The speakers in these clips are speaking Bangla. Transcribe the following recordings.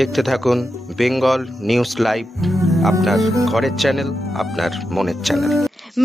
দেখতে থাকুন বেঙ্গল নিউজ লাইভ, আপনার ঘরের চ্যানেল, আপনার মনের চ্যানেল।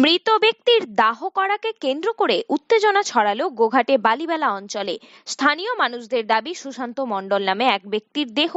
মৃত ব্যক্তির দাহ করাকে কেন্দ্র করে উত্তেজনা ছড়ালো গোঘাটে বালিবেলা অঞ্চলে। স্থানীয় মানুষদের দাবি, সুশান্ত মণ্ডল নামে এক ব্যক্তির দেহ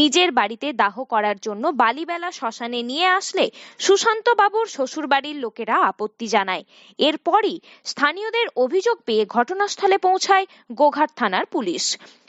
নিজের বাড়িতে দাহ করার জন্য বালিবেলা শ্মশানে নিয়ে আসলে সুশান্ত বাবুর শ্বশুরবাড়ির লোকেরা আপত্তি জানায়। এরপরই স্থানীয়দের অভিযোগ পেয়ে ঘটনাস্থলে পৌঁছায় গোঘাট থানার police.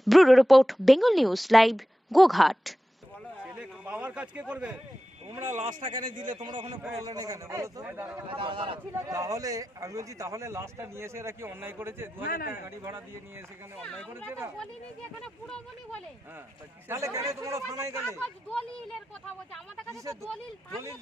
Bureau report, Bengal news live. Goghat তোমরা লাশটা কেন দিলে তোমরা ওখানে না কেন বলো তো তাহলে আমি বলছি তাহলে লাশটা নিয়ে এসে এরা কি অন্যায় করেছে দু হাজার টাকা গাড়ি ভাড়া দিয়ে নিয়ে এসে এখানে অন্যায় করেছে না হ্যাঁ তাহলে কেন তোমরা থানায় গেলে কাগজ দলিলের কথা বলছে আমাদের কাছে তো দলিল দলিল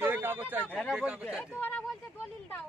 ওরা বলছে দলিল দাও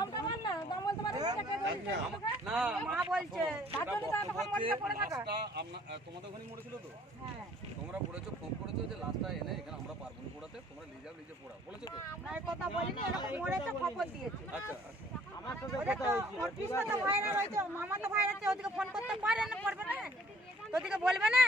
আমরা মান না বলছে মনটা পড়ে থাকা। লাশটা তোমাদের ওখানে মরেছিল তো? তোমরা পড়েছো ফোন করেছ যে লাশটা এনে এখানে আমরা পারব না পোড়াতে তোমরা নিয়ে যাও নিজে পোড়াও বলেছ তো? আমরা কথা বলিনি এরকম মরেছে খবর দিয়েছে। আচ্ছা ওদের তো ওর পিছনে তো ভাইরা রয়েছে মামা তো ভাইরা আছে ওদিকে ফোন করতে পারে না পারবে না। তো বলবে না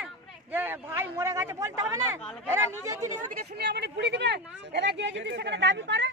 যে ভাই মরে গেছে বলতে হবে না। এরা নিজের জিনিস ওদিকে শুনে আমাদের পুড়ি দিবে। এরা যে যদি সেখানে দাবি করে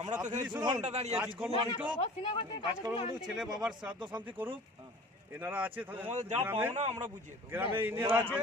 আমরা তো ঘণ্টা দাঁড়িয়ে ছেলে বাবার শ্রাদ্ধ শান্তি করুক। এনারা আছে তোমাদের যা পাও না আমরা বুঝিয়ে দেবো। গ্রামে ইন্ডিয়ান আছে।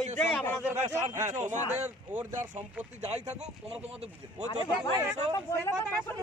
এইটাই আমাদের হ্যাঁ, তোমাদের ওর যার সম্পত্তি যাই থাকুক তোমরা তোমাদের বুঝে ও যত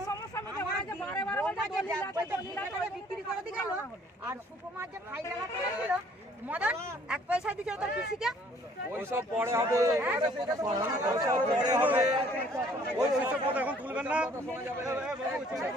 সমস্যা মধ্যে ওরা যে বারে বারে বলে যে বিক্রি করে দিয়ে গেল আর সুকুমার যে খাই গেলা করেছিল মদন এক পয়সা দিয়েছিল তোর পিসিকে? ওইসব পরে হবে। ওইসব পরে হবে। ওই ওইসব কথা এখন তুলবেন না।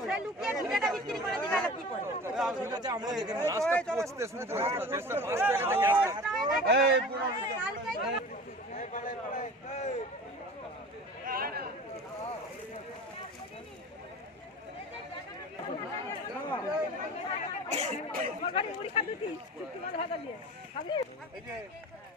সে লুকিয়ে ভিটাটা বিক্রি করে দিয়ে গেল কি করে? ঠিক আছে আমরা দেখে নেব। পৌঁছতে শুরু করেছি না, পাঁচ টাকা থেকে আসতে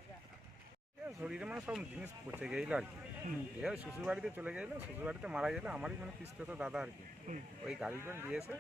শরীরে মানে সব জিনিস পচে গেল আর কি। দিয়ে ওই শ্বশুর বাড়িতে চলে গেল শ্বশুর বাড়িতে মারা গেলে আমারই মানে তো দাদা আর কি। ওই গাড়ি করে দিয়ে এসে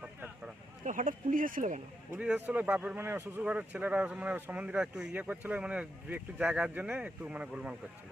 সব কাজ করা। তো হঠাৎ পুলিশ এসেছিল কেন? পুলিশ এসেছিল বাপের মানে শ্বশুর ঘরের ছেলেরা মানে সম্বন্ধীরা একটু ইয়ে করছিল মানে একটু জায়গার জন্য একটু মানে গোলমাল করছিল।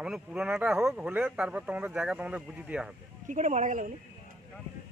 এমন পুরোনোটা হোক হলে তারপর তোমাদের জায়গা তোমাদের বুঝিয়ে দেওয়া হবে। কি করে মারা গেল উনি?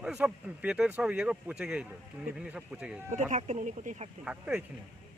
ওই সব পেটের সব ইয়ে পচে গেল কিডনি ফিনি সব পচে গেল কোথায় থাকতেন উনি? কোথায় থাকতেন? থাকতো এইখানে এই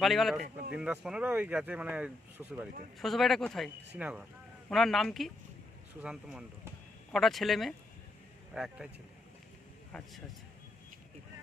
বালিবালাতে? দিন দশ- পনেরো ওই গেছে মানে শ্বশুর বাড়িতে শ্বশুরবাড়িটা কোথায়? সিনাঘর ওনার নাম কি? সুশান্ত মণ্ডল। কটা ছেলে মেয়ে? একটাই ছিল। আচ্ছা আচ্ছা।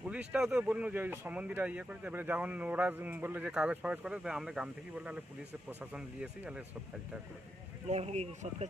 পুলিশটাও তো বলল যে ওই সম্বন্ধীরা ইয়ে করেছে এবারে যখন ওরা বলল যে কাগজ ফাগজ করে তো আমরা গ্রাম থেকেই বলল তাহলে পুলিশের প্রশাসন তাহলে সব কাজটা করে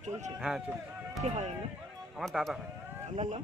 চলছে? হ্যাঁ চলছে। কি হয় আমার দাদা হয়। আপনার নাম?